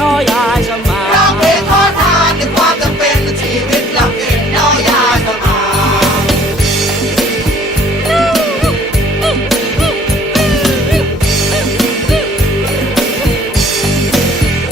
ำเข็นน้อยอายสมาร้องเพลงขอทานในความจำเป็นชีวิตลำเข็นน้อยยายสมาน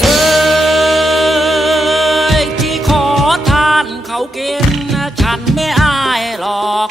เอ้ยที่ขอทานเขากินนะฉันไม่อายหรอก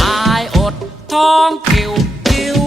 ตายอดท้องคิวคิว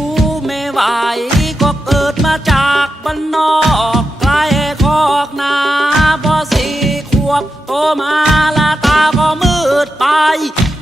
ไม่ไหวก็เกิดมาจากบ้านนอก โตมาละตาก็มืดไป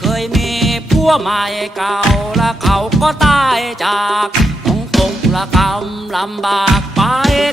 เคยมีผัวใหม่เก่าแล้วเขาก็ตายจากต้องตกละกำลำบากไป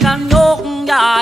กันยกใหญ่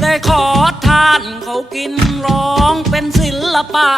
เลยขอทานเขากินร้องเป็นศิลปะ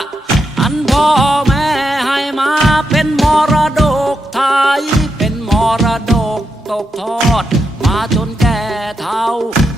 อันพ่อแม่ให้มาเป็นมรดกไทย เป็นมรดกตกทอด มาจนแก่เท่า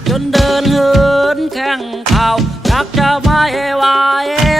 จนเดินเหินแข้งเข่าอยากจะไม่ไหว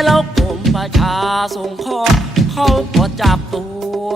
แล้วกรมประชาสงเคราะห์เขาก็จับตัว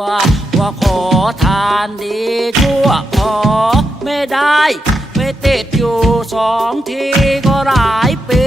ว่าขอทานดีชั่วขอไม่ได้ ไปติดอยู่สองทีก็หลายปี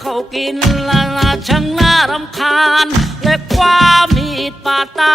เขากินละละช่างน่ารำคาญ และความมีดปาดตา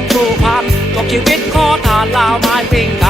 ก็ครูพันตกชีวิตขอทานลาวไม้ปิ้งไก่